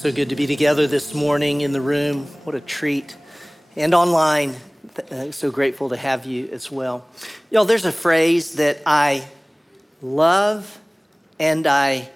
So good to be together this morning in the room. What a treat. And online. Uh, so grateful to have you as well. Y'all, there's a phrase that I love and I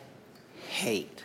hate.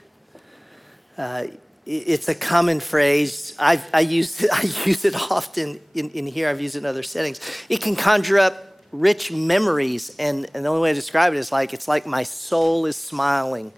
Uh, it's a common phrase. I've, I, use I use it often in, in here, I've used it in other settings. It can conjure up rich memories, and, and the only way to describe it is like it's like my soul is smiling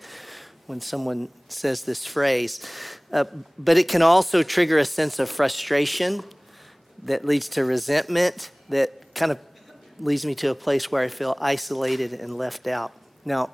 when someone says this phrase. Uh, but it can also trigger a sense of frustration that leads to resentment that kind of leads me to a place where I feel isolated and left out. Now,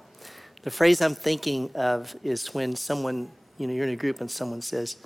the phrase I'm thinking of is when someone, you know, you're in a group and someone says,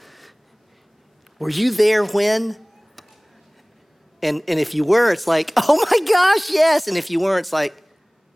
Were you there when? And, and if you were, it's like, Oh my gosh, yes. And if you weren't, it's like,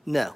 No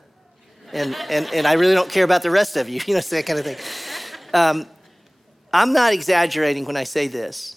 and, and, and I really don't care about the rest of you, you know, that kind of thing. Um, I'm not exaggerating when I say this.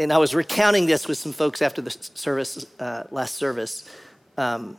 And I was recounting this with some folks after the service, uh, last service. Um,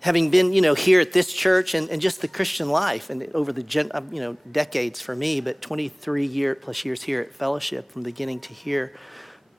having been, you know, here at this church and, and just the Christian life and over the, gen, uh, you know, decades for me, but 23 year plus years here at Fellowship from beginning to here.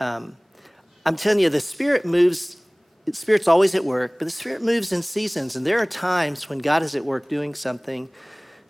Um, I'm telling you, the Spirit moves Spirit's always at work, but the Spirit moves in seasons. And there are times when God is at work doing something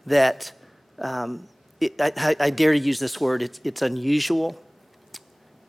that, um, it, I, I, dare to use this word, it's, it's unusual.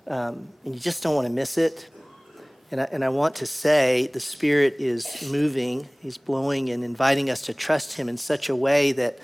Um, and you just don't want to miss it. And I, and I want to say the Spirit is moving, He's blowing and inviting us to trust Him in such a way that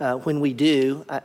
uh, when we do, I,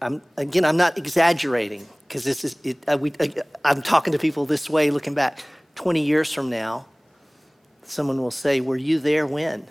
am again, I'm not exaggerating because this is, it, uh, we, uh, I'm talking to people this way looking back. 20 years from now, someone will say, Were you there when?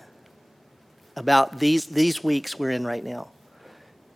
About these, these weeks we're in right now.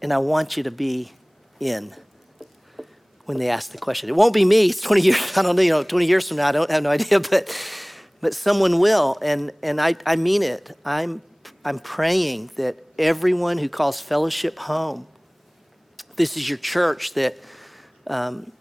And I want you to be in when they ask the question. It won't be me. It's 20 years, I don't know, you know, 20 years from now, I don't have no idea, but, but someone will. And, and I, I mean it. I'm, I'm praying that everyone who calls fellowship home, this is your church, that um,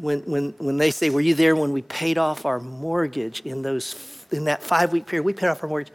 when, when, when they say, Were you there when we paid off our mortgage in, those, in that five week period? We paid off our mortgage.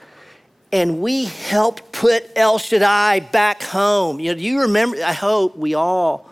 And we helped put El Shaddai back home. You know, do you remember? I hope we all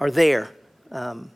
are there. Um,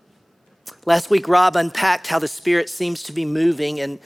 last week, Rob unpacked how the Spirit seems to be moving. And,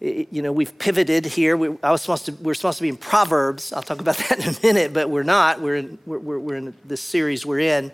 you know, we've pivoted here. We, I was supposed to, we're supposed to be in Proverbs. I'll talk about that in a minute, but we're not. We're in, we're, we're in this series we're in.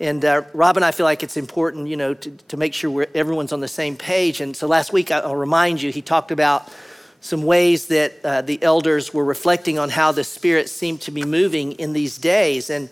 And uh, Rob and I feel like it's important, you know, to, to make sure everyone's on the same page. And so last week, I'll remind you, he talked about some ways that uh, the elders were reflecting on how the Spirit seemed to be moving in these days. And,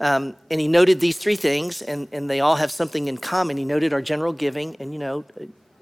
um, and he noted these three things, and, and they all have something in common. He noted our general giving, and, you know,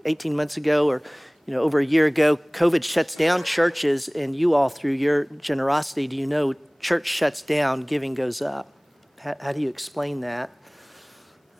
18 months ago or, you know, over a year ago, COVID shuts down churches, and you all, through your generosity, do you know church shuts down, giving goes up? How, how do you explain that?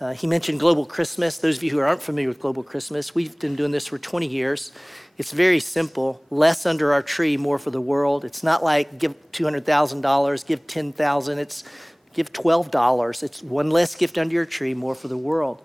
Uh, he mentioned Global Christmas. Those of you who aren't familiar with Global Christmas, we've been doing this for 20 years. It's very simple less under our tree, more for the world. It's not like give $200,000, give 10,000, It's give $12. It's one less gift under your tree, more for the world.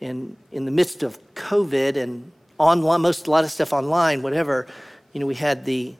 And in the midst of COVID and online, most a lot of stuff online, whatever, you know, we had the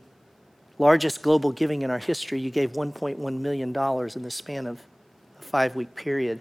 largest global giving in our history. You gave $1.1 million in the span of a five week period.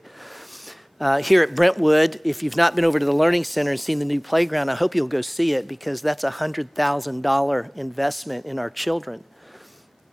Uh, here at Brentwood, if you've not been over to the Learning Center and seen the new playground, I hope you'll go see it because that's a $100,000 investment in our children.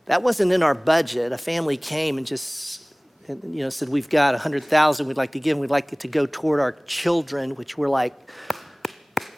That wasn't in our budget. A family came and just you know, said, We've got 100000 we'd like to give, and we'd like it to go toward our children, which we're like,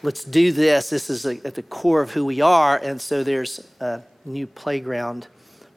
Let's do this. This is a, at the core of who we are. And so there's a new playground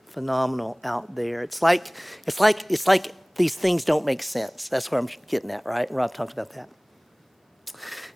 phenomenal out there. It's like, it's like, it's like these things don't make sense. That's where I'm getting at, right? Rob talked about that.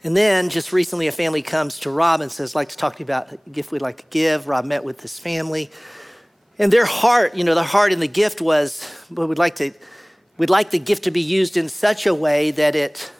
And then just recently, a family comes to Rob and says, like to talk to you about a gift we'd like to give. Rob met with this family. And their heart, you know, their heart in the gift was, but we'd like to, we'd like the gift to be used in such a way that it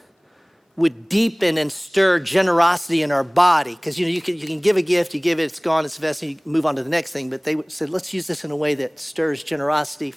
would deepen and stir generosity in our body. Because you know, you can, you can give a gift, you give it, it's gone, it's invested, you move on to the next thing. But they said, let's use this in a way that stirs generosity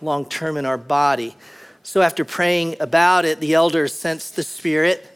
long term in our body. So, after praying about it, the elders sensed the Spirit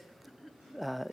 uh,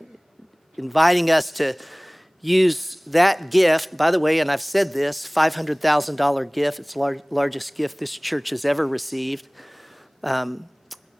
inviting us to use that gift. By the way, and I've said this $500,000 gift, it's the lar- largest gift this church has ever received. Um,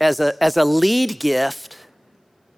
as a, as a lead gift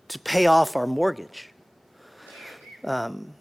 to pay off our mortgage. Um,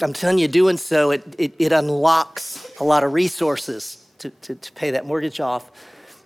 I'm telling you, doing so, it, it, it, unlocks a lot of resources to, to, to, pay that mortgage off.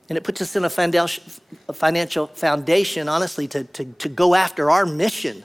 And it puts us in a financial foundation, honestly, to, to, to go after our mission,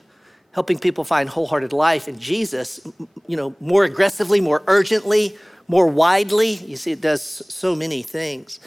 helping people find wholehearted life in Jesus, you know, more aggressively, more urgently, more widely. You see, it does so many things.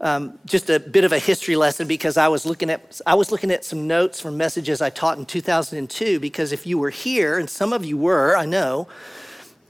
Um, just a bit of a history lesson because I was looking at I was looking at some notes from messages I taught in 2002. Because if you were here, and some of you were, I know,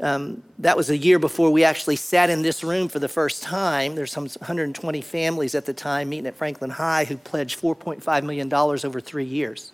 um, that was a year before we actually sat in this room for the first time. There's some 120 families at the time meeting at Franklin High who pledged 4.5 million dollars over three years.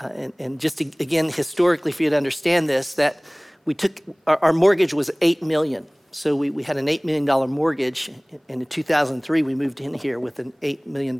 Uh, and, and, just to, again, historically, for you to understand this, that we took our, our mortgage was eight million. So we, we had an $8 million mortgage. And in 2003, we moved in here with an $8 million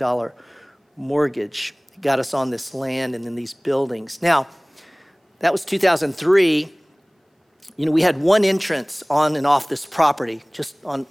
mortgage. It got us on this land and in these buildings. Now, that was 2003. You know, we had one entrance on and off this property, just on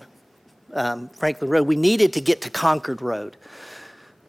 um, Franklin Road. We needed to get to Concord Road.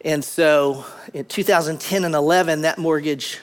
And so in 2010 and 11, that mortgage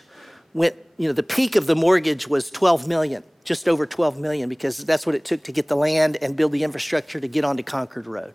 went, you know, the peak of the mortgage was 12 million just over 12 million because that's what it took to get the land and build the infrastructure to get onto Concord Road.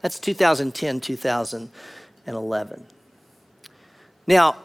That's 2010, 2011. Now,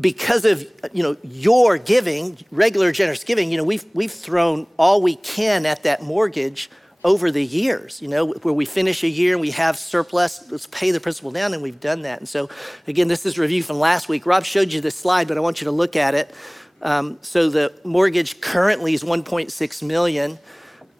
because of you know your giving, regular generous giving, you know we've we've thrown all we can at that mortgage over the years. You know where we finish a year and we have surplus, let's pay the principal down, and we've done that. And so again, this is review from last week. Rob showed you this slide, but I want you to look at it. Um, so the mortgage currently is 1.6 million.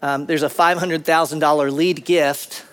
Um, there's a $500,000 lead gift.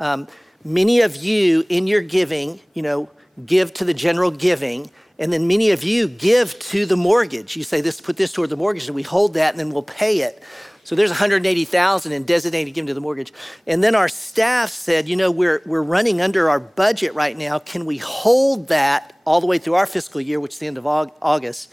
Um, many of you in your giving, you know, give to the general giving, and then many of you give to the mortgage. You say this, put this toward the mortgage, and we hold that, and then we'll pay it. So there's 180,000 in designated given to the mortgage. And then our staff said, you know, we're, we're running under our budget right now. Can we hold that all the way through our fiscal year, which is the end of August?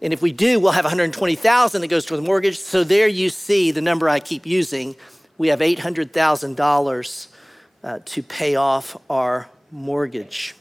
And if we do, we'll have 120,000 that goes toward the mortgage. So there you see the number I keep using. We have $800,000 uh, to pay off our mortgage.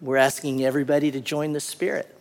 We're asking everybody to join the Spirit.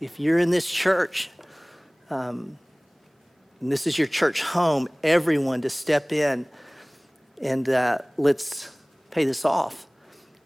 If you're in this church, um, and this is your church home, everyone to step in and uh, let's pay this off.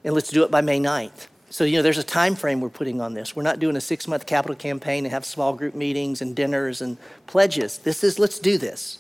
And let's do it by May 9th. So, you know, there's a time frame we're putting on this. We're not doing a six month capital campaign and have small group meetings and dinners and pledges. This is, let's do this.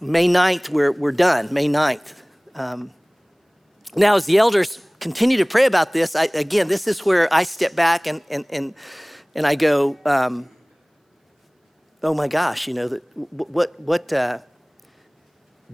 May 9th, we're, we're done, May 9th. Um, now, as the elders continue to pray about this, I, again, this is where I step back and, and, and, and I go, um, oh my gosh, you know, that, what, what, uh,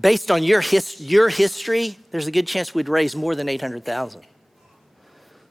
based on your, his, your history, there's a good chance we'd raise more than 800,000.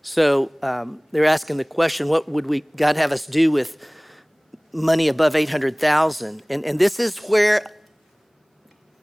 So um, they're asking the question, what would we God have us do with money above 800,000? And, and this is where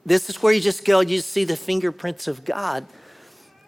this is where you just go, you see the fingerprints of God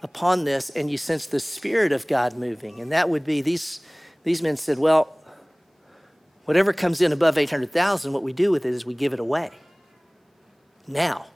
upon this, and you sense the Spirit of God moving. And that would be these, these men said, Well, whatever comes in above 800,000, what we do with it is we give it away. Now.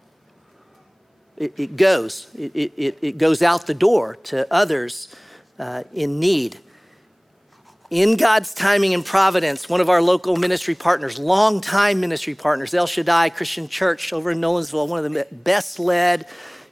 It, it goes, it, it, it goes out the door to others uh, in need. In God's timing and providence, one of our local ministry partners, longtime ministry partners, El Shaddai Christian Church over in Nolensville, one of the best led,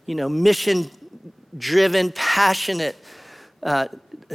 you know, mission driven, passionate uh,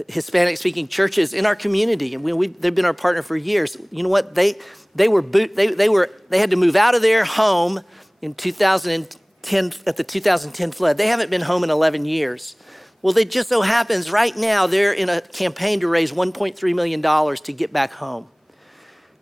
Hispanic speaking churches in our community. And we, we, they've been our partner for years. You know what? They, they, were boot, they, they, were, they had to move out of their home in 2010, at the 2010 flood. They haven't been home in 11 years. Well, it just so happens right now they're in a campaign to raise $1.3 million to get back home.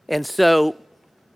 And so,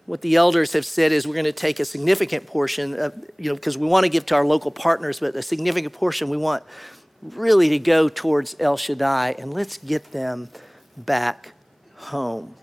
what the elders have said is we're going to take a significant portion, of, you know, because we want to give to our local partners, but a significant portion we want really to go towards El Shaddai, and let's get them back home.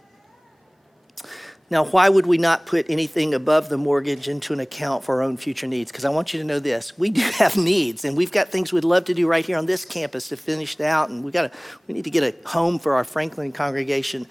Now, why would we not put anything above the mortgage into an account for our own future needs? Because I want you to know this: we do have needs, and we've got things we'd love to do right here on this campus to finish out, and we got to we need to get a home for our Franklin congregation.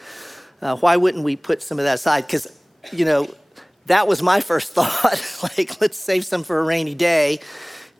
Uh, why wouldn't we put some of that aside? Because you know that was my first thought. like, let's save some for a rainy day.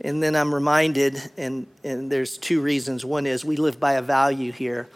And then I'm reminded, and, and there's two reasons. One is we live by a value here.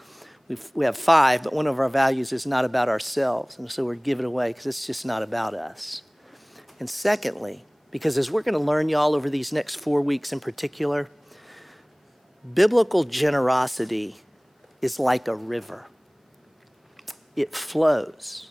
We've, we have five, but one of our values is not about ourselves. And so we're giving away because it's just not about us. And secondly, because as we're going to learn, y'all, over these next four weeks in particular, biblical generosity is like a river, it flows.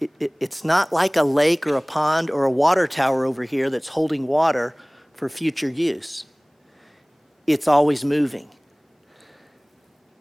It, it, it's not like a lake or a pond or a water tower over here that's holding water for future use. It's always moving.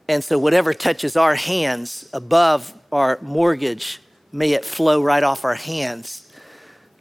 And so, whatever touches our hands above our mortgage, may it flow right off our hands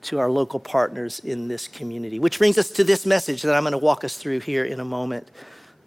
to our local partners in this community. Which brings us to this message that I'm going to walk us through here in a moment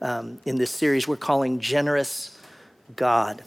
um, in this series we're calling Generous God.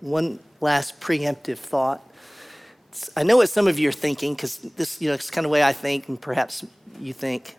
One last preemptive thought. I know what some of you are thinking, because this, you know, it's kind of the way I think, and perhaps you think,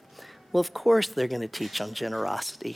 well, of course they're going to teach on generosity,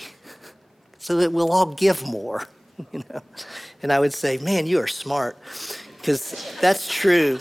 so that we'll all give more, you know. And I would say, man, you are smart, because that's true.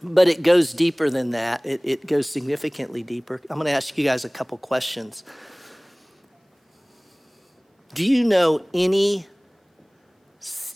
But it goes deeper than that. It, it goes significantly deeper. I'm going to ask you guys a couple questions. Do you know any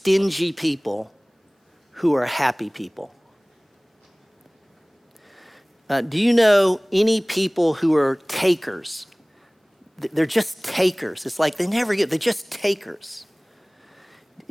stingy people who are happy people? Uh, do you know any people who are takers? They're just takers. It's like they never get, they're just takers.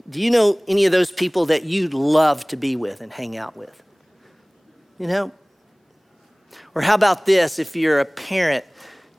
Do you know any of those people that you'd love to be with and hang out with? You know? Or how about this if you're a parent?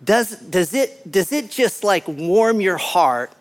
Does, does, it, does it just like warm your heart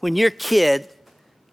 when your kid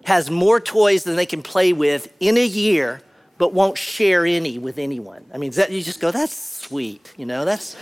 has more toys than they can play with in a year, but won't share any with anyone. I mean, that, you just go, that's sweet, you know, that's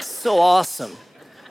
so awesome.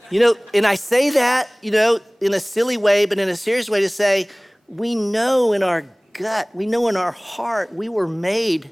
You know, and I say that, you know, in a silly way, but in a serious way to say, we know in our gut, we know in our heart, we were made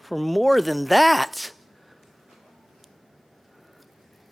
for more than that.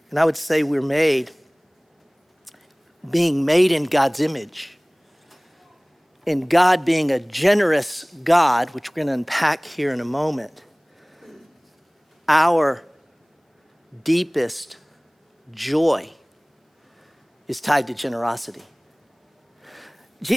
And I would say we're made, being made in God's image in God being a generous God, which we're going to unpack here in a moment, our deepest joy is tied to generosity.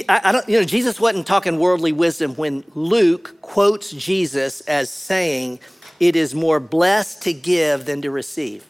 I don't, you know, Jesus wasn't talking worldly wisdom when Luke quotes Jesus as saying, It is more blessed to give than to receive.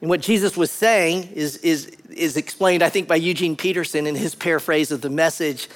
And what Jesus was saying is, is, is explained, I think, by Eugene Peterson in his paraphrase of the message.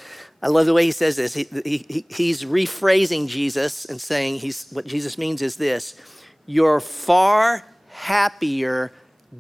I love the way he says this. He, he, he's rephrasing Jesus and saying he's, what Jesus means is this you're far happier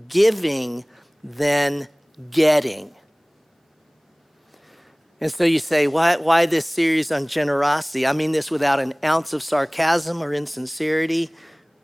giving than getting. And so you say, why, why this series on generosity? I mean this without an ounce of sarcasm or insincerity.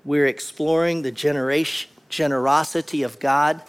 We're exploring the generation, generosity of God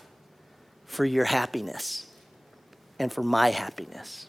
for your happiness and for my happiness.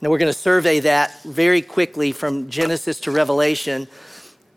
Now, we're going to survey that very quickly from Genesis to Revelation,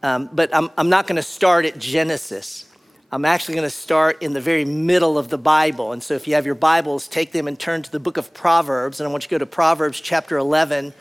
um, but I'm, I'm not going to start at Genesis. I'm actually going to start in the very middle of the Bible. And so, if you have your Bibles, take them and turn to the book of Proverbs. And I want you to go to Proverbs chapter 11,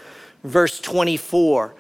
verse 24.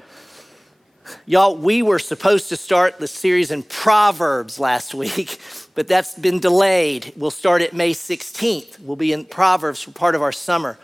Y'all, we were supposed to start the series in Proverbs last week, but that's been delayed. We'll start at May 16th. We'll be in Proverbs for part of our summer.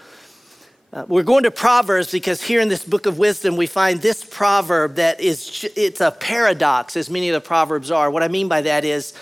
Uh, we're going to Proverbs because here in this book of wisdom, we find this proverb that is, it's a paradox, as many of the proverbs are. What I mean by that is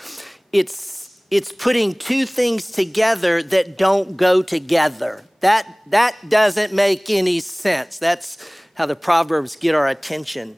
it's, it's putting two things together that don't go together. That, that doesn't make any sense. That's how the proverbs get our attention.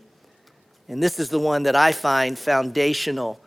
And this is the one that I find foundational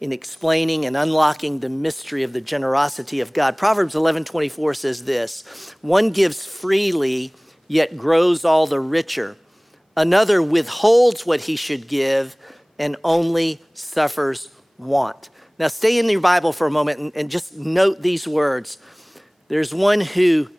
in explaining and unlocking the mystery of the generosity of God. Proverbs 11:24 says this, one gives freely yet grows all the richer. Another withholds what he should give and only suffers want. Now stay in your Bible for a moment and, and just note these words. There's one who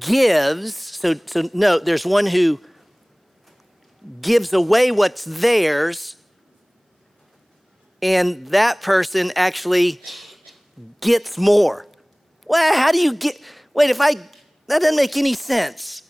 gives, so, so note, there's one who gives away what's theirs, and that person actually gets more. Well, how do you get? Wait, if I, that doesn't make any sense.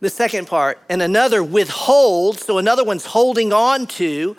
The second part, and another withholds, so another one's holding on to,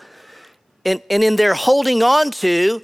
And, and in their holding on to,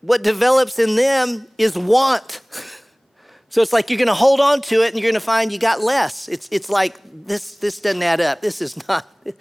what develops in them is want. So it's like you're going to hold on to it and you're going to find you got less. It's, it's like this, this doesn't add up. This is not, this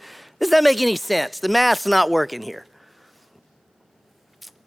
doesn't make any sense. The math's not working here.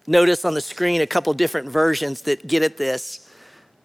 Notice on the screen a couple different versions that get at this.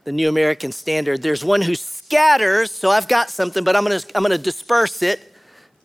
The New American Standard. There's one who scatters, so I've got something, but I'm going to I'm going to disperse it.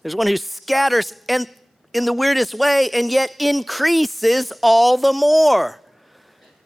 There's one who scatters and in the weirdest way and yet increases all the more.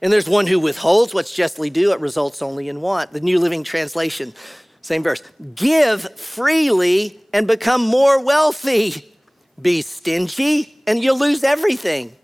And there's one who withholds what's justly due, it results only in want. The New Living Translation, same verse. Give freely and become more wealthy. Be stingy and you'll lose everything.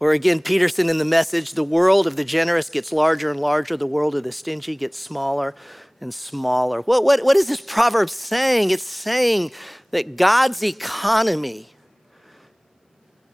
Or again, Peterson in the message the world of the generous gets larger and larger, the world of the stingy gets smaller and smaller. What, what, what is this proverb saying? It's saying that God's economy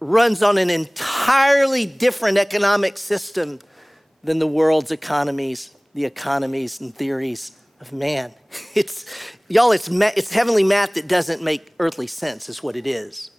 runs on an entirely different economic system than the world's economies, the economies and theories of man. It's, y'all, it's, it's heavenly math that doesn't make earthly sense, is what it is.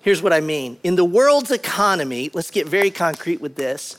Here's what I mean. In the world's economy, let's get very concrete with this.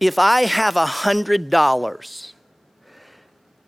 If I have a $100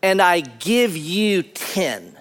and I give you 10,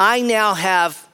I now have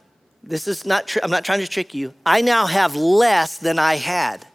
this is not, tr- I'm not trying to trick you. I now have less than I had.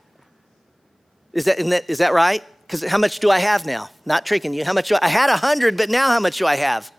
Is that, that, is that right? Because how much do I have now? Not tricking you. How much do I, I had a hundred, but now how much do I have?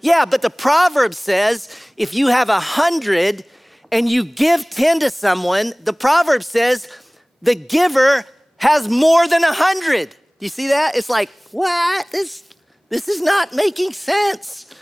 Yeah, but the proverb says if you have a hundred and you give 10 to someone, the proverb says the giver has more than a hundred. Do you see that? It's like, what? This, this is not making sense.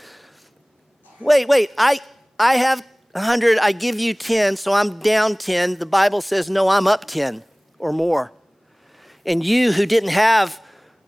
Wait, wait, I, I have 100, I give you 10, so I'm down 10. The Bible says, no, I'm up 10 or more. And you who didn't have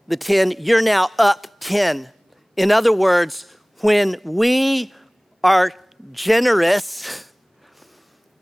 the 10, you're now up 10. In other words, when we are generous,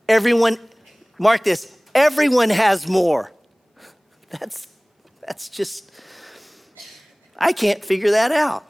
everyone, mark this, everyone has more. That's, that's just, I can't figure that out.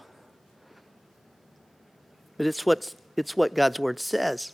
But it's, what's, it's what God's word says.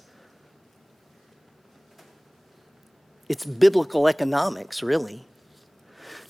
It's biblical economics, really.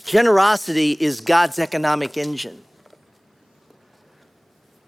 Generosity is God's economic engine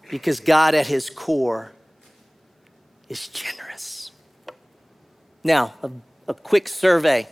because God, at his core, is generous. Now, a, a, quick survey.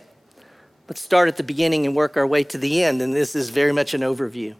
Let's start at the beginning and work our way to the end, and this is very much an overview.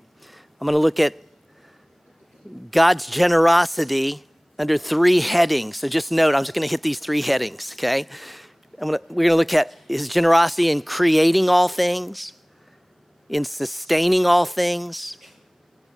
I'm going to look at God's generosity under three headings. So just note, I'm just going to hit these three headings, okay? Gonna, we're going to look at his generosity in creating all things, in sustaining all things,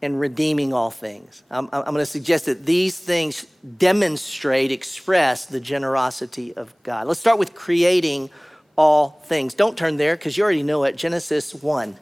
and redeeming all things. I'm, I'm going to suggest that these things demonstrate, express the generosity of God. Let's start with creating all things. Don't turn there because you already know it. Genesis 1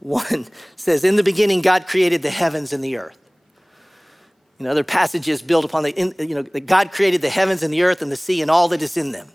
1 says, In the beginning, God created the heavens and the earth. You know, other passages build upon the, you know, that God created the heavens and the earth and the sea and all that is in them.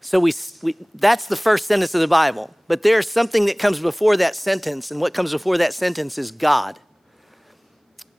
So we, we, that's the first sentence of the Bible. But there's something that comes before that sentence, and what comes before that sentence is God.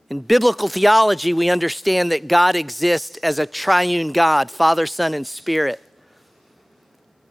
In biblical theology, we understand that God exists as a triune God, Father, Son, and Spirit.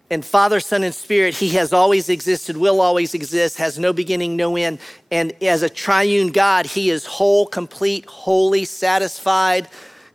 And Father, Son, and Spirit, He has always existed, will always exist, has no beginning, no end. And as a triune God, He is whole, complete, holy, satisfied,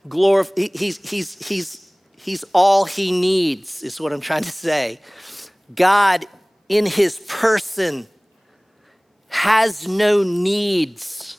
glorified. He's, he's, he's, He's all he needs, is what I'm trying to say. God, in his person, has no needs.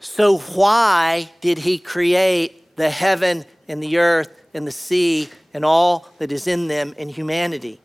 So, why did he create the heaven and the earth and the sea and all that is in them and humanity?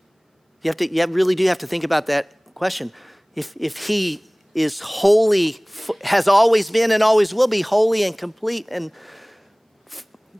You, have to, you really do have to think about that question. If, if he is holy, has always been and always will be holy and complete and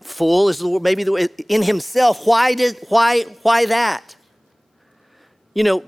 full is the word, maybe the way in himself. Why did why why that? You know,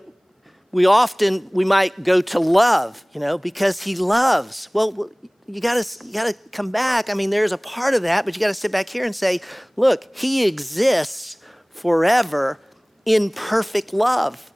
we often we might go to love, you know, because he loves. Well, you got to you got to come back. I mean, there's a part of that, but you got to sit back here and say, look, he exists forever in perfect love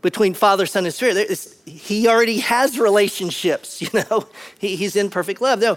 between Father, Son, and Spirit. he already has relationships, you know. He, he's in perfect love. No,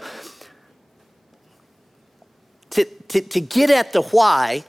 to, to, get at the why,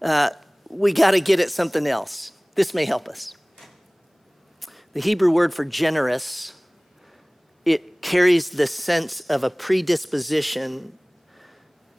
uh, we got to get at something else. This may help us. The Hebrew word for generous, it carries the sense of a predisposition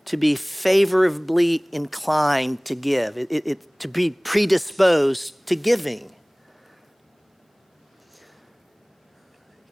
to be favorably inclined to give, it, it, it, to be predisposed to giving.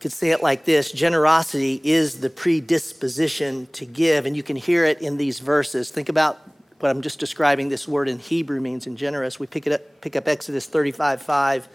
Could say it like this generosity is the predisposition to give, and you can hear it in these verses. Think about what I'm just describing this word in Hebrew means in generous. We pick, it up, pick up Exodus 35 5. It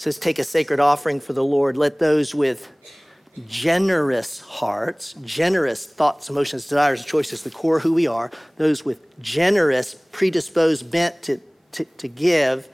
says, Take a sacred offering for the Lord. Let those with generous hearts, generous thoughts, emotions, desires, and choices, the core who we are, those with generous, predisposed bent to, to, to give,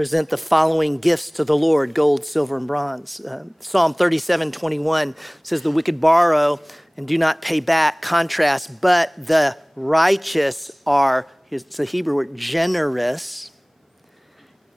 present the following gifts to the Lord gold, silver, and bronze. Uh, Psalm 37 21 says, The wicked borrow and do not pay back, contrast, but the righteous are, it's the Hebrew word, generous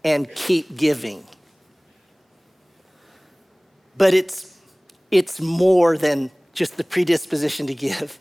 and keep giving. But it's it's more than just the predisposition to give.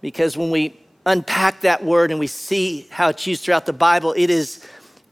Because when we unpack that word and we see how it's used throughout the Bible, it is,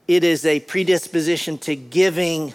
it is a predisposition to giving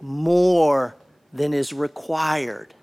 more than is required.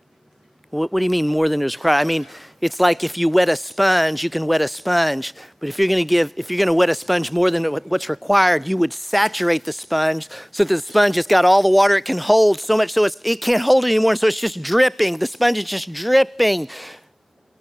What, what do you mean more than is required? I mean, it's like if you wet a sponge, you can wet a sponge. But if you're going to give, if you're going to wet a sponge more than what's required, you would saturate the sponge so that the sponge has got all the water it can hold, so much so it can't hold it anymore. So it's just dripping. The sponge is just dripping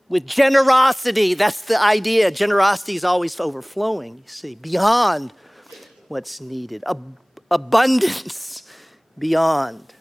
with generosity. That's the idea. Generosity is always overflowing, you see, beyond what's needed. Ab- abundance beyond.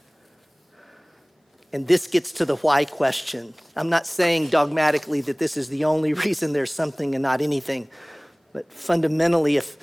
And this gets to the why question. I'm not saying dogmatically that this is the only reason there's something and not anything, but fundamentally, if,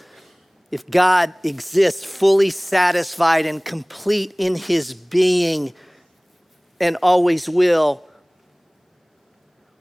if God exists fully satisfied and complete in his being and always will,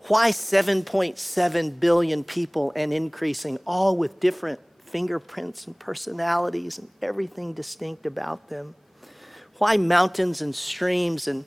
why 7.7 billion people and increasing, all with different fingerprints and personalities and everything distinct about them? Why mountains and streams and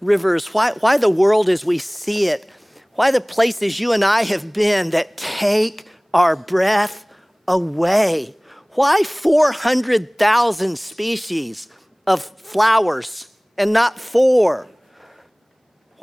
rivers, why, why the world as we see it, why the places you and I have been that take our breath away. Why 400,000 species of flowers and not four?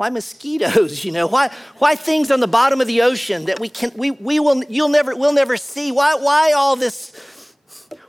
Why mosquitoes, you know? Why, why things on the bottom of the ocean that we can we, we will you'll never we'll never see? Why, why all this?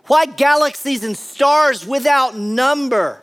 Why galaxies and stars without number?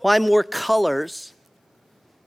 Why more colors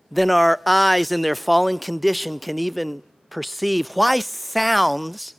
than our eyes in their fallen condition can even perceive? Why sounds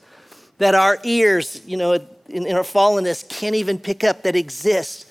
that our ears, you know, in, in our fallenness can't even pick up that exist?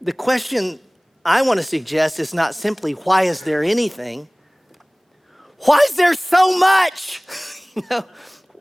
The question I want to suggest is not simply why is there anything? Why is there so much? you know,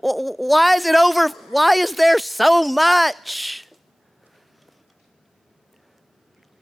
why is it over? Why is there so much?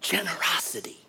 Generosity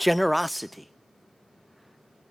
generosity.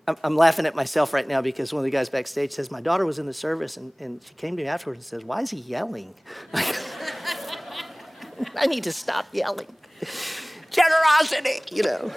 I'm, I'm, laughing at myself right now because one of the guys backstage says, My daughter was in the service and, and she came to me afterwards and says, Why is he yelling? I need to stop yelling. Generosity, you know.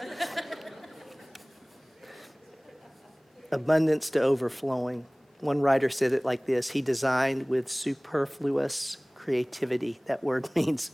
Abundance to overflowing. One writer said it like this He designed with superfluous creativity. That word means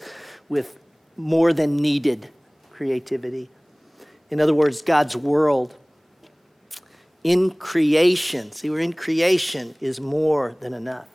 with more than needed creativity. In other words, God's world in creation, see, we're in creation, is more than enough.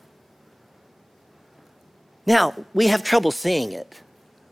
Now, we have trouble seeing it.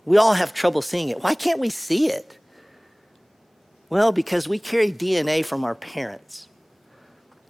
We all have trouble seeing it. Why can't we see it? Well, because we carry DNA from our parents,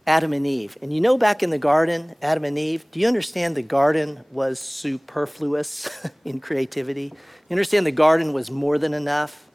Adam and Eve. And you know, back in the garden, Adam and Eve, do you understand the garden was superfluous in creativity? You understand the garden was more than enough?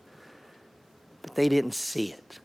but they didn't see it.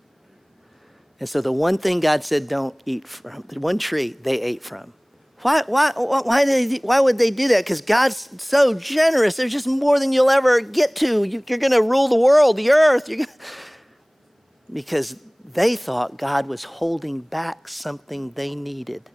And so the one thing God said don't eat from, the one tree they ate from. Why, why, why, they, why would they do that? Because God's so generous. There's just more than you'll ever get to. You, are going to rule the world, the earth. Gonna... Because they thought God was holding back something they needed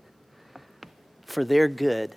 for their good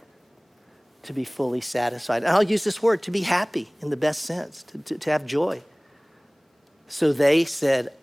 to be fully satisfied. And I'll use this word to be happy in the best sense, to, to, to have joy. So they said,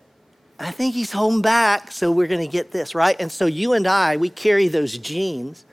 I think he's home back, so we're going to get this, right? And so you and I, we carry those genes.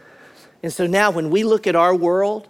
And so now when we look at our world,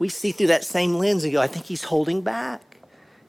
we see through that same lens and go, I think he's holding back.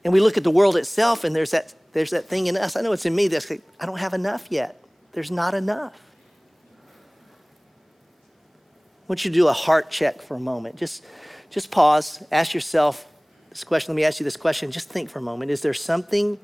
And we look at the world itself, and there's that, there's that thing in us. I know it's in me that's like, I don't have enough yet. There's not enough. I want you to do a heart check for a moment. Just, just pause, ask yourself, this question. Let me ask you this question. Just think for a moment. Is there something,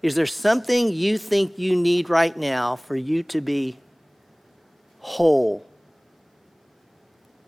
is there something you think you need right now for you to be whole,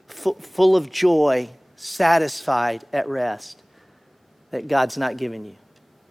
f- full of joy, satisfied, at rest that God's not giving you?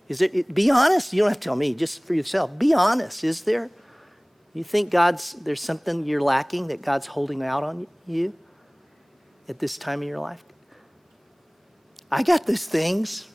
Is there, be honest. You don't have to tell me, just for yourself. Be honest. Is there? You think God's, there's something you're lacking that God's holding out on you at this time in your life? I got those things.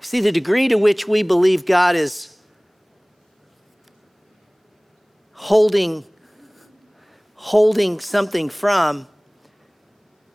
See, the degree to which we believe God is holding, holding something from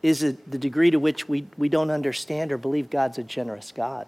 is the degree to which we, we don't understand or believe God's a generous God.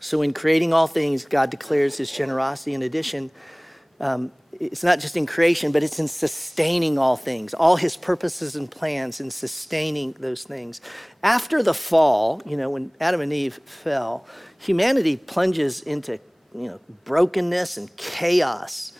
So, in creating all things, God declares his generosity. In addition, um, it's not just in creation, but it's in sustaining all things, all his purposes and plans in sustaining those things. After the fall, you know, when Adam and Eve fell, humanity plunges into, you know, brokenness and chaos.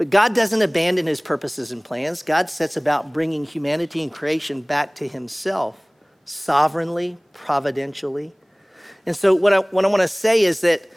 But God doesn't abandon his purposes and plans. God sets about bringing humanity and creation back to himself sovereignly, providentially. And so, what I, what I want to say is that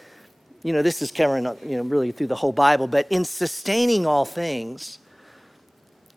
you know, this is covering, uh, you know, really through the whole Bible, but in sustaining all things,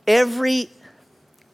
every,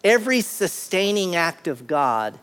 every sustaining act of God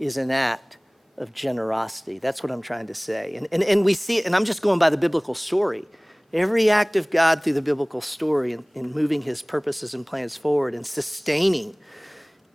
is an act of generosity. That's what I'm trying to say. And, and, and we see it, and I'm just going by the biblical story. Every act of God through the biblical story in, in moving his purposes and plans forward and sustaining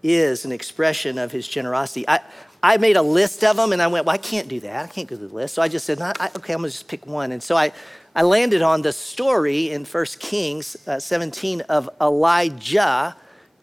is an expression of his generosity. I, I made a list of them and I went, well, I can't do that. I can't go through the list. So I just said, I, okay, I'm going to just pick one. And so I, I landed on the story in 1 Kings uh, 17 of Elijah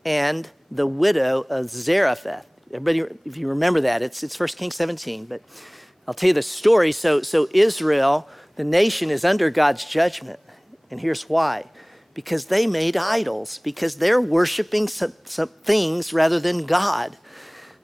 and the widow of Zarephath. Everybody, if you remember that, it's, it's 1 Kings 17. But I'll tell you the story. So, so Israel, the nation, is under God's judgment. And here's why because they made idols, because they're worshiping some, some things rather than God.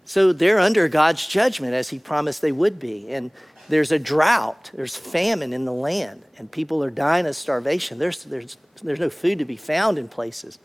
So they're under God's judgment as He promised they would be. And there's a drought, there's famine in the land, and people are dying of starvation. There's, there's, there's no food to be found in places.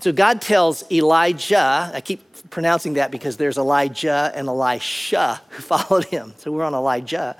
So God tells Elijah, I keep pronouncing that because there's Elijah and Elisha who followed him. So we're on Elijah.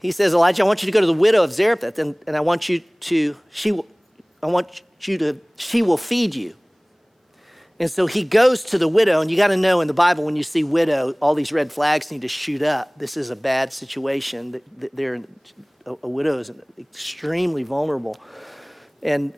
He says, Elijah, I want you to go to the widow of Zarephath, and, and I want you to, she, I want you to, she will feed you. And so he goes to the widow, and you got to know in the Bible when you see widow, all these red flags need to shoot up. This is a bad situation. They're, a, a widow is extremely vulnerable. And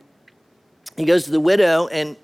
he goes to the widow, and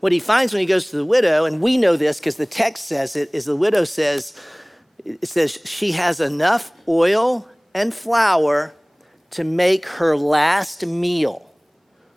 what he finds when he goes to the widow, and we know this because the text says it, is the widow says, it says she has enough oil and flour to make her last meal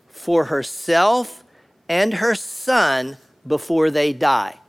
for herself and her son before they die.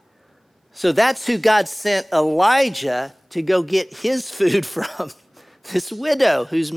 So that's who God sent Elijah to go get his food from. this widow who's,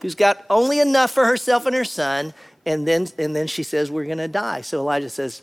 who's got only enough for herself and her son, and then, and then she says, We're going to die. So Elijah says,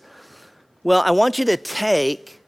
Well, I want you to take.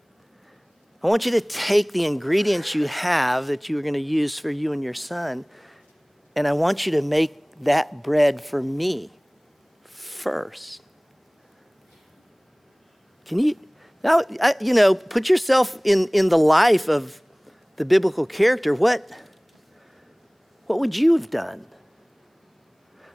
I want you to take the ingredients you have that you are going to use for you and your son, and I want you to make that bread for me first. Can you, now, you know, put yourself in, in the life of the biblical character. What, what would you have done?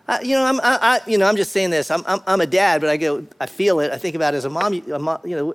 I, you know, I'm, I, I, you know, I'm just saying this. I'm, I'm, I'm, a dad, but I go, I feel it. I think about it as a mom. A mom you know,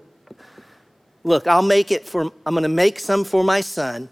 look, I'll make it for. I'm going to make some for my son,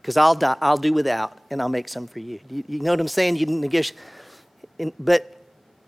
because I'll die. I'll do without, and I'll make some for you. You, you know what I'm saying? You negotiate, but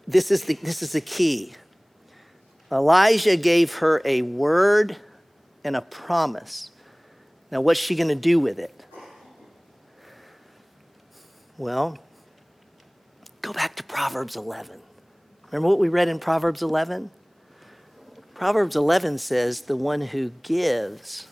this is the this is the key. Elijah gave her a word and a promise. Now, what's she going to do with it? Well, go back to Proverbs 11. Remember what we read in Proverbs 11? Proverbs 11 says, The one who gives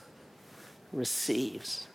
receives.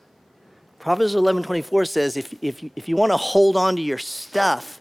Proverbs 11 24 says if, if, you, if you want to hold on to your stuff,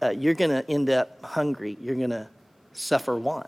uh, you're going to end up hungry. You're going to suffer want.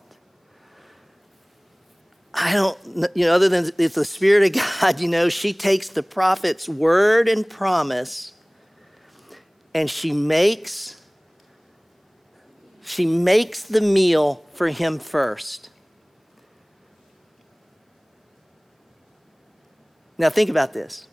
I don't, you know, other than it's the Spirit of God, you know, she takes the prophet's word and promise and she makes she makes the meal for him first. Now think about this.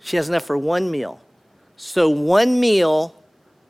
She has enough for one meal. So one meal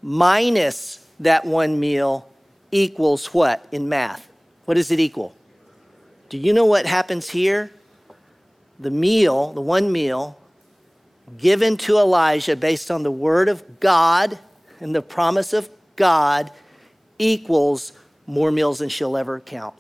minus that one meal equals what in math? What does it equal? Do you know what happens here? The meal, the one meal, given to Elijah based on the word of God and the promise of God equals more meals than she'll ever count.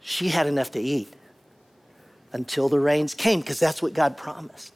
She had enough to eat until the rains came because that's what God promised.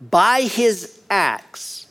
By his acts,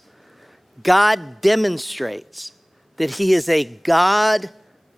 God demonstrates that he is a God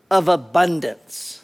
of abundance.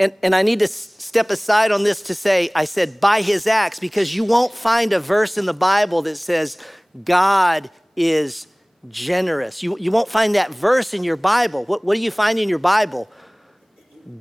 And, and I need to step aside on this to say, I said by his acts, because you won't find a verse in the Bible that says God is generous. You, you won't find that verse in your Bible. What, what do you find in your Bible?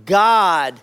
God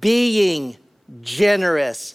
being generous,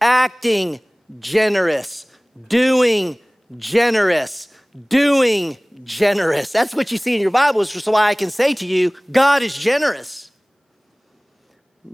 acting generous, doing generous, doing generous. That's what you see in your Bible, so why I can say to you, God is generous.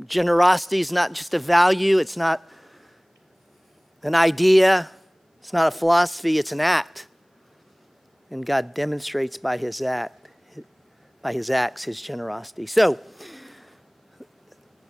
Generosity is not just a value, it's not an idea, it's not a philosophy, it's an act. And God demonstrates by his act, by his acts, his generosity. So,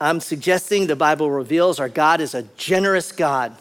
I'm suggesting the Bible reveals our God is a generous God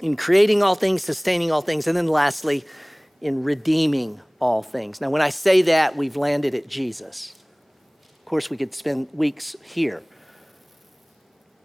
in creating all things, sustaining all things, and then lastly, in redeeming all things. Now, when I say that, we've landed at Jesus. Of course, we could spend weeks here.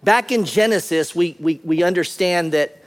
Back in Genesis, we, we, we understand that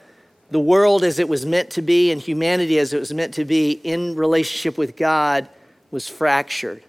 the world as it was meant to be and humanity as it was meant to be in relationship with God was fractured.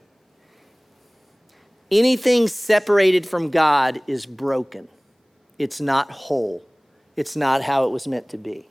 Anything separated from God is broken, it's not whole. It's not how it was meant to be.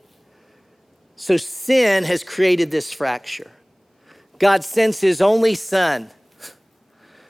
So sin has created this fracture. God sends his only son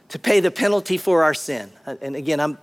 to pay the penalty for our sin. And again, I'm,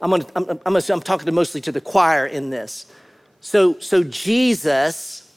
I'm, gonna, I'm, I'm, I'm talking to mostly to the choir in this. So, so Jesus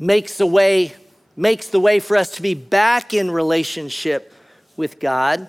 makes a way, makes the way for us to be back in relationship with God.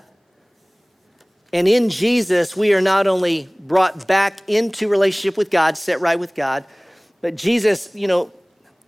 And in Jesus, we are not only brought back into relationship with God, set right with God, but Jesus, you know,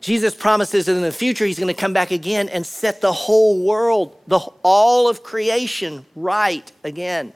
Jesus promises that in the future he's going to come back again and set the whole world, the, all of creation right again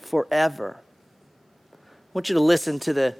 forever. I want you to listen to the,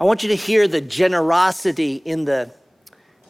I want you to hear the generosity in the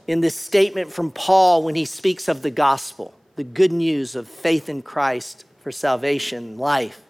in this statement from Paul when he speaks of the gospel, the good news of faith in Christ for salvation, life.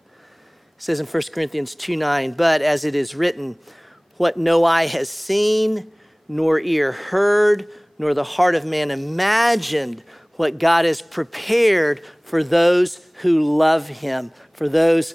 It says in 1 Corinthians 2 9, but as it is written, what no eye has seen, nor ear heard, nor the heart of man imagined, what God has prepared for those who love him, for those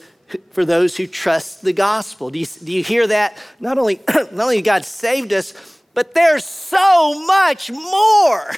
for those who trust the gospel. Do you, do you hear that? Not only, not only God saved us, but there's so much more.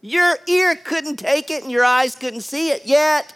Your ear couldn't take it and your eyes couldn't see it yet.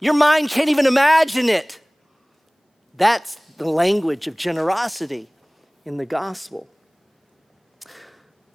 Your mind can't even imagine it. That's the language of generosity in the gospel.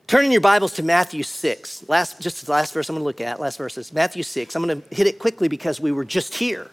Turning your Bibles to Matthew 6. Last, just the last verse I'm going to look at, last verse is Matthew 6. I'm going to hit it quickly because we were just here.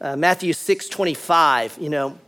Uh, Matthew 6 25. You know,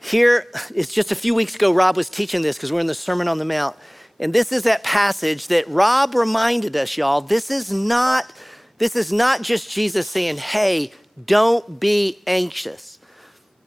here, it's just a few weeks ago, Rob was teaching this because we're in the Sermon on the Mount. And this is that passage that Rob reminded us, y'all. This is not, this is not just Jesus saying, hey, don't be anxious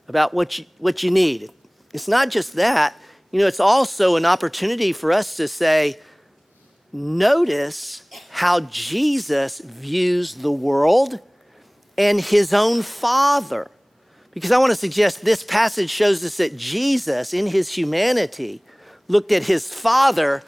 about what you, what you need. It's not just that, you know, it's also an opportunity for us to say, notice how Jesus views the world and his own Father. Because I want to suggest this passage shows us that Jesus, in his humanity, looked at his Father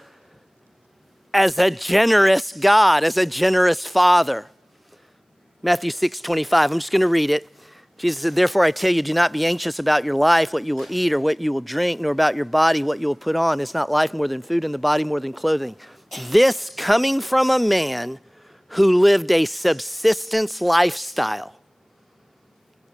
as a generous God, as a generous Father. Matthew 6 25. I'm just going to read it. Jesus said, Therefore I tell you, do not be anxious about your life, what you will eat or what you will drink, nor about your body, what you will put on. It's not life more than food, and the body more than clothing. This coming from a man who lived a subsistence lifestyle.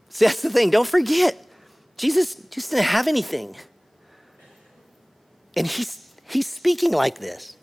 See, that's the thing. Don't forget, Jesus just didn't have anything. And he's, he's speaking like this.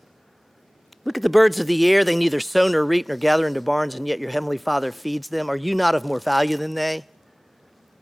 Look at the birds of the air. They neither sow nor reap nor gather into barns, and yet your heavenly Father feeds them. Are you not of more value than they?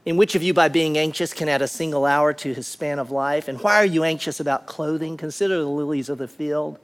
In which of you, by being anxious, can add a single hour to his span of life? And why are you anxious about clothing? Consider the lilies of the field,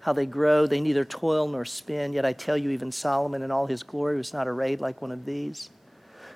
how they grow. They neither toil nor spin. Yet I tell you, even Solomon in all his glory was not arrayed like one of these.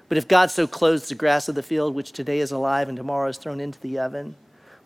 But if God so clothes the grass of the field, which today is alive and tomorrow is thrown into the oven,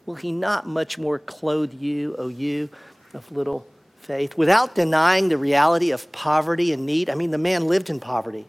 will he not much more clothe you, O you of little faith, without denying the reality of poverty and need? I mean, the man lived in poverty.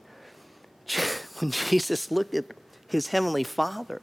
When Jesus looked at his heavenly father,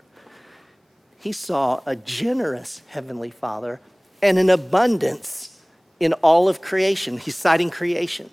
he saw a generous heavenly father and an abundance in all of creation. He's citing creation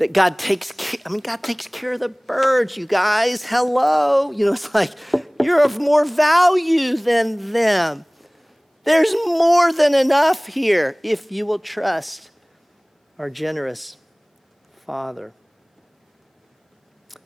that God takes care, I mean, God takes care of the birds, you guys. Hello. You know, it's like you're of more value than them. There's more than enough here if you will trust our generous Father.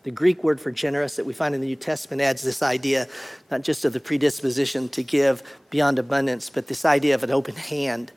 The Greek word for generous that we find in the New Testament adds this idea not just of the predisposition to give beyond abundance, but this idea of an open hand.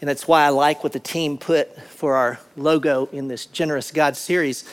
And that's why I like what the team put for our logo in this Generous God series.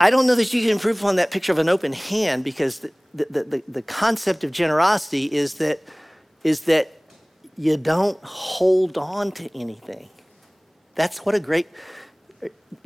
I don't know that you can improve upon that picture of an open hand because the, the, the, the concept of generosity is that, is that you don't hold on to anything. That's what a great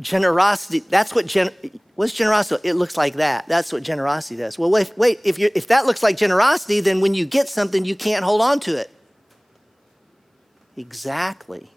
generosity, that's what, gen, what's generosity? It looks like that. That's what generosity does. Well, wait, wait if, you if that looks like generosity, then when you get something, you can't hold on to it. Exactly.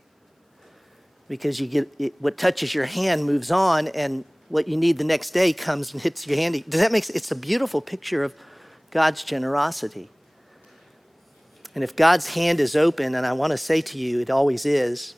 Because you get it, what touches your hand moves on, and what you need the next day comes and hits your hand. Does that make sense? It's a beautiful picture of God's generosity. And if God's hand is open, and I want to say to you, it always is,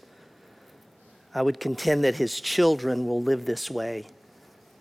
I would contend that his children will live this way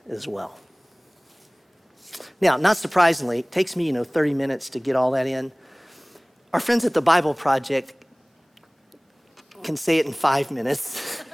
as well. Now, not surprisingly, it takes me, you know, 30 minutes to get all that in. Our friends at the Bible Project can say it in five minutes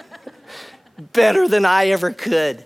better than I ever could.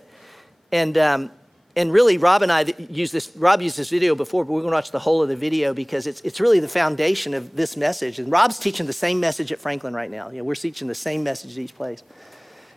And, um, and really, Rob and I use this, Rob used this video before, but we're going to watch the whole of the video because it's, it's really the foundation of this message. And Rob's teaching the same message at Franklin right now. You know, we're teaching the same message at each place.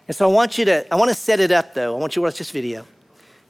And so I want you to, I want to set it up though. I want you to watch this video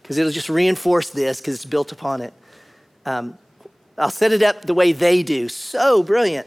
because it'll just reinforce this because it's built upon it. Um, I'll set it up the way they do. So brilliant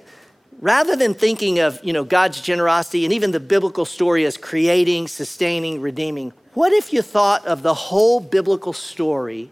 rather than thinking of you know, God's generosity and even the biblical story as creating, sustaining, redeeming, what if you thought of the whole biblical story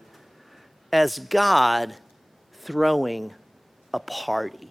as God throwing a party?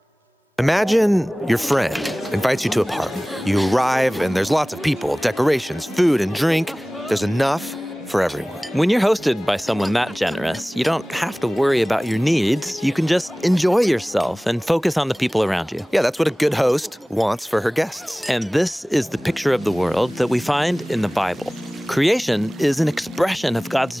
Imagine your friend invites you to a party. You arrive and there's lots of people, decorations, food, and drink. There's enough for everyone. When you're hosted by someone that generous, you don't have to worry about your needs. You can just enjoy yourself and focus on the people around you. Yeah, that's what a good host wants for her guests. And this is the picture of the world that we find in the Bible. Creation is an expression of God's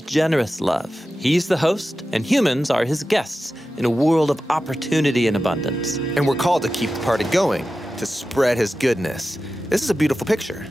generous love. He's the host, and humans are his guests in a world of opportunity and abundance. And we're called to keep the party going, to spread his goodness. This is a beautiful picture.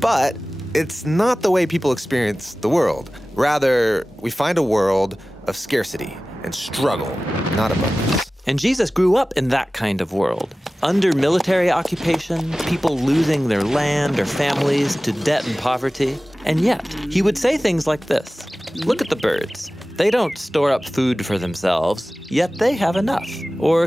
But it's not the way people experience the world. Rather, we find a world of scarcity and struggle, not abundance. And Jesus grew up in that kind of world. Under military occupation, people losing their land or families to debt and poverty. And yet, he would say things like this Look at the birds. They don't store up food for themselves, yet they have enough. Or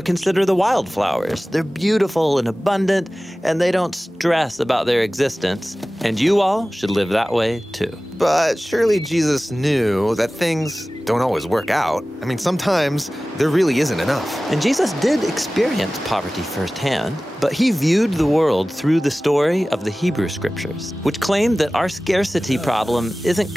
consider the wildflowers. They're beautiful and abundant, and they don't stress about their existence. And you all should live that way too. But surely Jesus knew that things don't always work out. I mean, sometimes there really isn't enough. And Jesus did experience poverty firsthand, but he viewed the world through the story of the Hebrew scriptures, which claimed that our scarcity problem isn't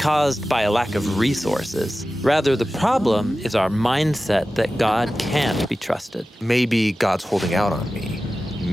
caused by a lack of resources. Rather, the problem is our mindset that God can't be trusted. Maybe God's holding out on me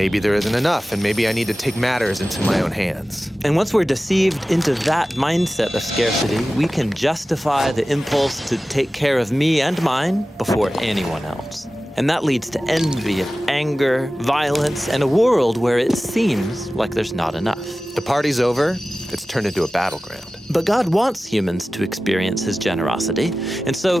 maybe there isn't enough, and maybe I need to take matters into my own hands. And once we're deceived into that mindset of scarcity, we can justify the impulse to take care of me and mine before anyone else. And that leads to envy and anger, violence, and a world where it seems like there's not enough. The party's over, it's turned into a battleground. But God wants humans to experience his generosity, and so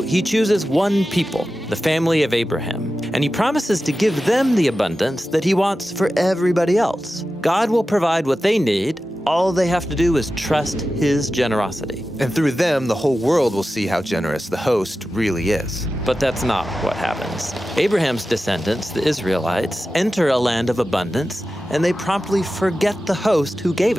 he chooses one people, the family of Abraham, and he promises to give them the abundance that he wants for everybody else. God will provide what they need all they have to do is trust his generosity. And through them, the whole world will see how generous the host really is. But that's not what happens. Abraham's descendants, the Israelites, enter a land of abundance, and they promptly forget the host who gave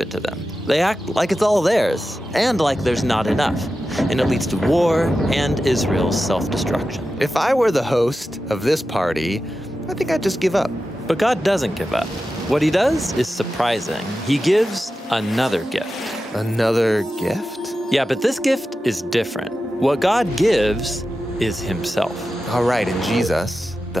it to them. They act like it's all theirs, and like there's not enough. And it leads to war and Israel's self destruction. If I were the host of this party, I think I'd just give up. But God doesn't give up. What he does is surprising. He gives another gift. Another gift? Yeah, but this gift is different. What God gives is himself. All right, and Jesus, the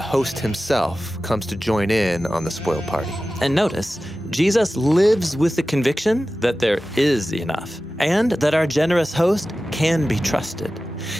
host himself, comes to join in on the spoil party. And notice, Jesus lives with the conviction that there is enough and that our generous host can be trusted.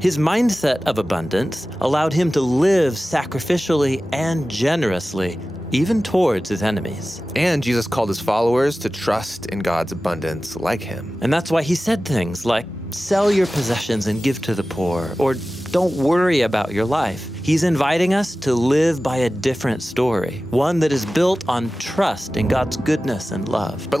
His mindset of abundance allowed him to live sacrificially and generously even towards his enemies. And Jesus called his followers to trust in God's abundance like him. And that's why he said things like, sell your possessions and give to the poor, or don't worry about your life. He's inviting us to live by a different story, one that is built on trust in God's goodness and love. But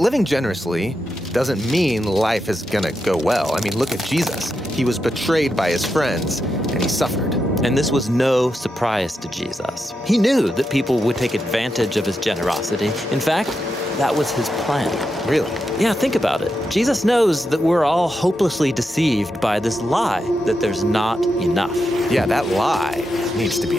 living generously doesn't mean life is gonna go well. I mean, look at Jesus. He was betrayed by his friends and he suffered. And this was no surprise to Jesus. He knew that people would take advantage of his generosity. In fact, that was his plan. Really? Yeah, think about it. Jesus knows that we're all hopelessly deceived by this lie that there's not enough. Yeah, that lie needs to be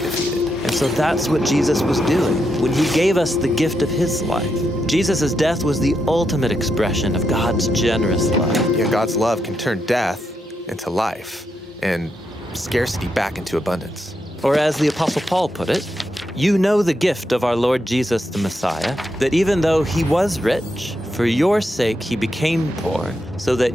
defeated. And so that's what Jesus was doing when he gave us the gift of his life. Jesus' death was the ultimate expression of God's generous love. Yeah, God's love can turn death into life. And scarcity back into abundance. Or as the Apostle Paul put it, you know the gift of our Lord Jesus the Messiah, that even though he was rich, for your sake he became poor, so that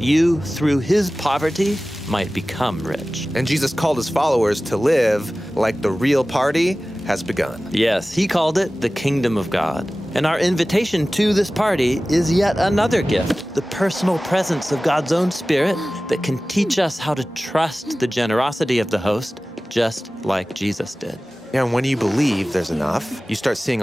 you, through his poverty, might become rich. And Jesus called his followers to live like the real party has begun. Yes, he called it the kingdom of God. And our invitation to this party is yet another gift the personal presence of God's own Spirit that can teach us how to trust the generosity of the host, just like Jesus did. Yeah, and when you believe there's enough, you start seeing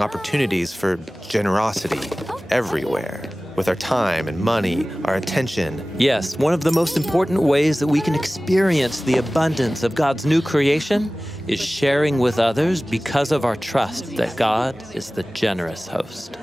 opportunities for generosity everywhere with our time and money, our attention. Yes, one of the most important ways that we can experience the abundance of God's new creation is sharing with others because of our trust that God is the generous host.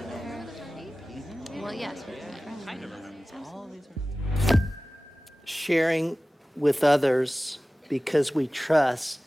Well, yes. Sharing with others because we trust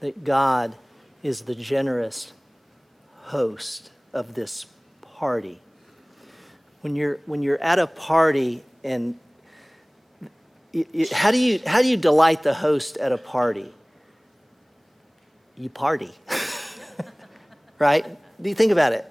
that God is the generous host of this party when you're when you're at a party and how do you how do you delight the host at a party? You party, right? You think about it?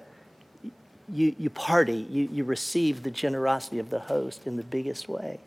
You you party. You you receive the generosity of the host in the biggest way.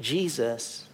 Jesus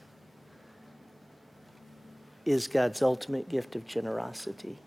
is God's ultimate gift of generosity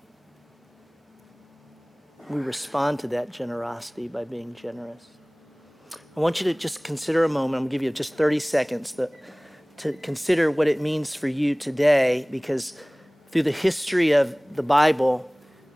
we respond to that generosity by being generous. I want you to just consider a moment. I'm going to give you just 30 seconds to, to consider what it means for you today because through the history of the Bible,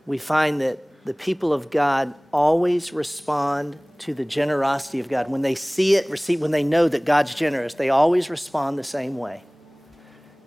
we find that the people of God always respond to the generosity of God. When they see it, receive, when they know that God's generous, they always respond the same way.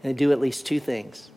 And they do at least two things.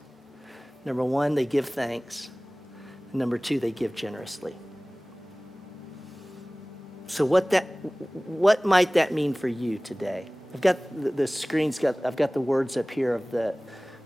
Number one, they give thanks. Number two, they give generously. So what that what might that mean for you today? I've got the, screen's got I've got the words up here of the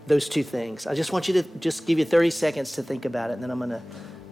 those two things. I just want you to just give you 30 seconds to think about it, and then I'm going to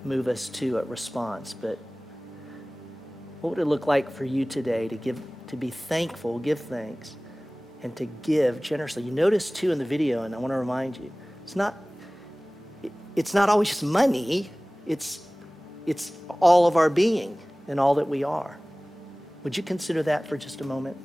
move us to a response. But what would it look like for you today to give to be thankful, give thanks, and to give generously? You notice too in the video, and I want to remind you, it's not it's not always just money it's it's all of our being and all that we are. Would you consider that for just a moment?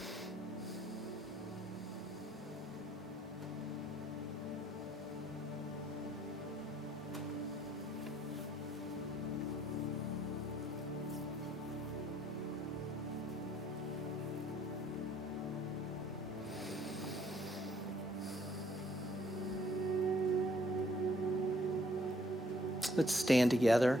Let's stand together.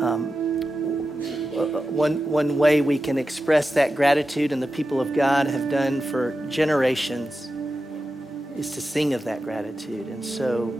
Um, one, one way we can express that gratitude, and the people of God have done for generations, is to sing of that gratitude. And so,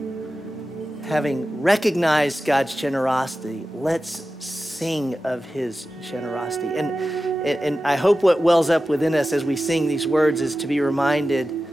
having recognized God's generosity, let's sing of his generosity. And, and, and I hope what wells up within us as we sing these words is to be reminded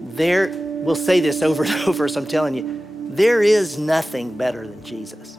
there, we'll say this over and over, so I'm telling you, there is nothing better than Jesus.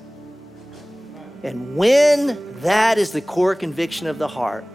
And when that is the core conviction of the heart,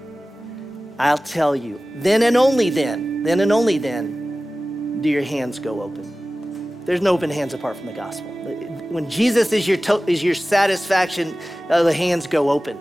I'll tell you, then and only then, then and only then, do your hands go open. There's no open hands apart from the gospel. When Jesus is your, to- is your satisfaction, uh, the hands go open.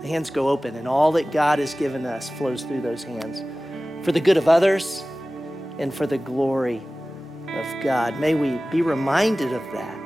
The hands go open, and all that God has given us flows through those hands for the good of others and for the glory of God. May we be reminded of that.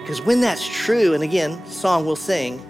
Because when that's true, and again, song we'll sing,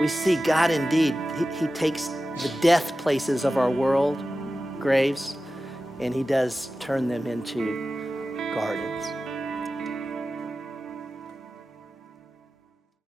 we see God indeed, he, he takes the death places of our world, graves, and He does turn them into gardens.